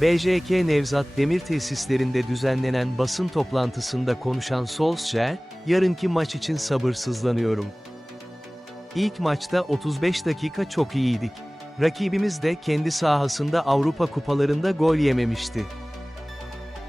BJK Nevzat Demir tesislerinde düzenlenen basın toplantısında konuşan Solskjaer, yarınki maç için sabırsızlanıyorum. İlk maçta 35 dakika çok iyiydik. Rakibimiz de kendi sahasında Avrupa kupalarında gol yememişti.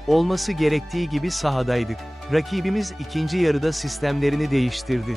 Olması gerektiği gibi sahadaydık. Rakibimiz ikinci yarıda sistemlerini değiştirdi.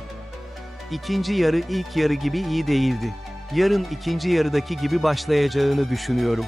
İkinci yarı ilk yarı gibi iyi değildi. Yarın ikinci yarıdaki gibi başlayacağını düşünüyorum.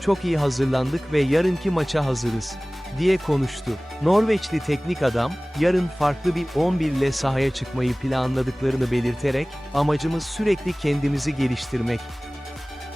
Çok iyi hazırlandık ve yarınki maça hazırız, diye konuştu. Norveçli teknik adam, yarın farklı bir 11 ile sahaya çıkmayı planladıklarını belirterek, amacımız sürekli kendimizi geliştirmek.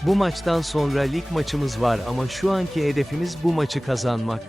Bu maçtan sonra lig maçımız var ama şu anki hedefimiz bu maçı kazanmak.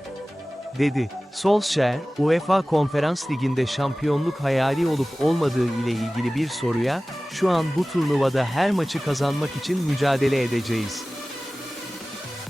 Dedi. Solskjaer, UEFA Konferans Ligi'nde şampiyonluk hayali olup olmadığı ile ilgili bir soruya, şu an bu turnuvada her maçı kazanmak için mücadele edeceğiz.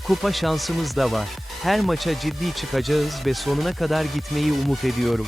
Kupa şansımız da var. Her maça ciddi çıkacağız ve sonuna kadar gitmeyi umut ediyorum.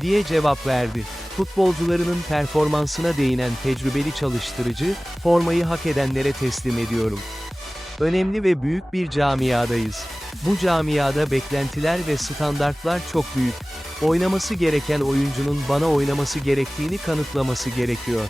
Diye cevap verdi. Futbolcularının performansına değinen tecrübeli çalıştırıcı, formayı hak edenlere teslim ediyorum. Önemli ve büyük bir camiadayız. Bu camiada beklentiler ve standartlar çok büyük. Oynaması gereken oyuncunun bana oynaması gerektiğini kanıtlaması gerekiyor.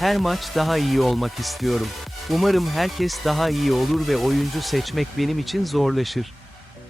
Her maç daha iyi olmak istiyorum. Umarım herkes daha iyi olur ve oyuncu seçmek benim için zorlaşır.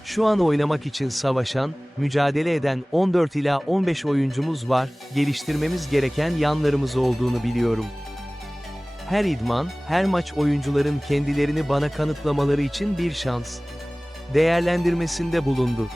Şu an oynamak için savaşan, mücadele eden 14 ila 15 oyuncumuz var, geliştirmemiz gereken yanlarımız olduğunu biliyorum. Her idman, her maç oyuncuların kendilerini bana kanıtlamaları için bir şans. Değerlendirmesinde bulundu.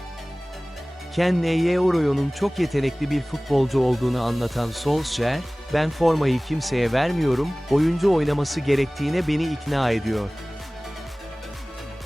Ken Neyoroyo'nun çok yetenekli bir futbolcu olduğunu anlatan Solskjaer, ben formayı kimseye vermiyorum, oyuncu oynaması gerektiğine beni ikna ediyor.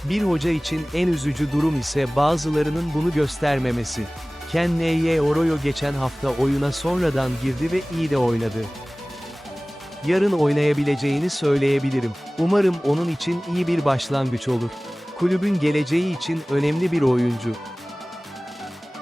Bir hoca için en üzücü durum ise bazılarının bunu göstermemesi. Ken Neyoroyo geçen hafta oyuna sonradan girdi ve iyi de oynadı. Yarın oynayabileceğini söyleyebilirim. Umarım onun için iyi bir başlangıç olur. Kulübün geleceği için önemli bir oyuncu.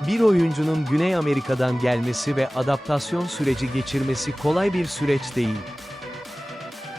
Bir oyuncunun Güney Amerika'dan gelmesi ve adaptasyon süreci geçirmesi kolay bir süreç değil.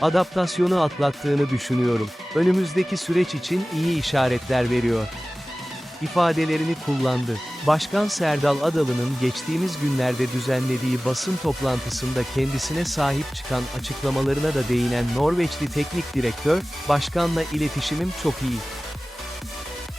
Adaptasyonu atlattığını düşünüyorum. Önümüzdeki süreç için iyi işaretler veriyor. ifadelerini kullandı. Başkan Serdal Adalı'nın geçtiğimiz günlerde düzenlediği basın toplantısında kendisine sahip çıkan açıklamalarına da değinen Norveçli teknik direktör, başkanla iletişimim çok iyi.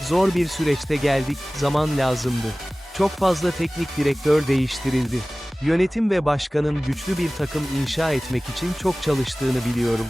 Zor bir süreçte geldik, zaman lazımdı. Çok fazla teknik direktör değiştirildi. Yönetim ve başkanın güçlü bir takım inşa etmek için çok çalıştığını biliyorum.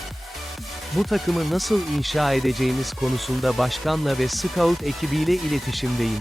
Bu takımı nasıl inşa edeceğimiz konusunda başkanla ve scout ekibiyle iletişimdeyim.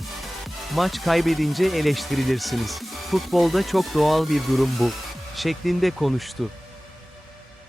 Maç kaybedince eleştirilirsiniz. Futbolda çok doğal bir durum bu. şeklinde konuştu.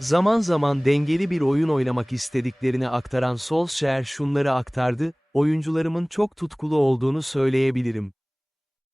Zaman zaman dengeli bir oyun oynamak istediklerini aktaran Solskjaer şunları aktardı, oyuncularımın çok tutkulu olduğunu söyleyebilirim.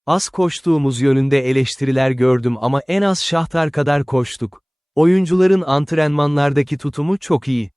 Az koştuğumuz yönünde eleştiriler gördüm ama en az Şahtar kadar koştuk. Oyuncuların antrenmanlardaki tutumu çok iyi.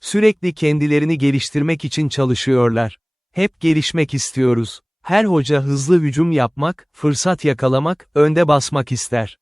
Sürekli kendilerini geliştirmek için çalışıyorlar. Hep gelişmek istiyoruz. Her hoca hızlı hücum yapmak, fırsat yakalamak, önde basmak ister.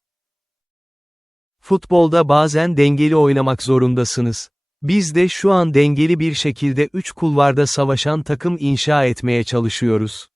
Futbolda bazen dengeli oynamak zorundasınız. Biz de şu an dengeli bir şekilde üç kulvarda savaşan takım inşa etmeye çalışıyoruz.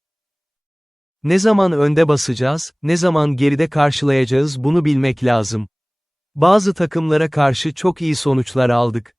Ne zaman önde basacağız, ne zaman geride karşılayacağız bunu bilmek lazım. Bazı takımlara karşı çok iyi sonuçlar aldık.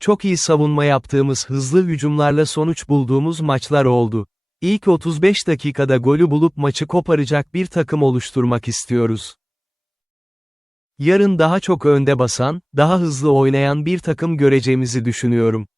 Çok iyi savunma yaptığımız hızlı hücumlarla sonuç bulduğumuz maçlar oldu. İlk 35 dakikada golü bulup maçı koparacak bir takım oluşturmak istiyoruz. Yarın daha çok önde basan, daha hızlı oynayan bir takım göreceğimizi düşünüyorum.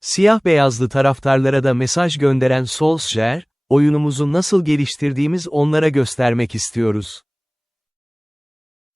Siyah beyazlı taraftarlara da mesaj gönderen Solskjaer, oyunumuzu nasıl geliştirdiğimiz onlara göstermek istiyoruz.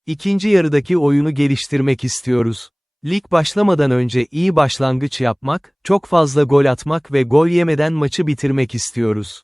İkinci yarıdaki oyunu geliştirmek istiyoruz. Lig başlamadan önce iyi başlangıç yapmak, çok fazla gol atmak ve gol yemeden maçı bitirmek istiyoruz.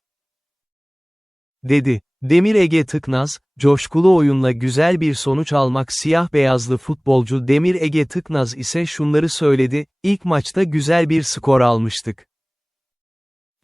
Dedi. Demir Ege Tıknaz, coşkulu oyunla güzel bir sonuç almak siyah beyazlı futbolcu Demir Ege Tıknaz ise şunları söyledi, ilk maçta güzel bir skor almıştık.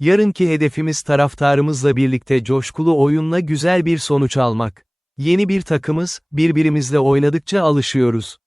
Yarınki hedefimiz taraftarımızla birlikte coşkulu oyunla güzel bir sonuç almak. Yeni bir takımız, birbirimizle oynadıkça alışıyoruz.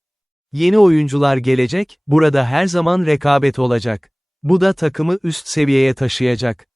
Yeni oyuncular gelecek, burada her zaman rekabet olacak. Bu da takımı üst seviyeye taşıyacak.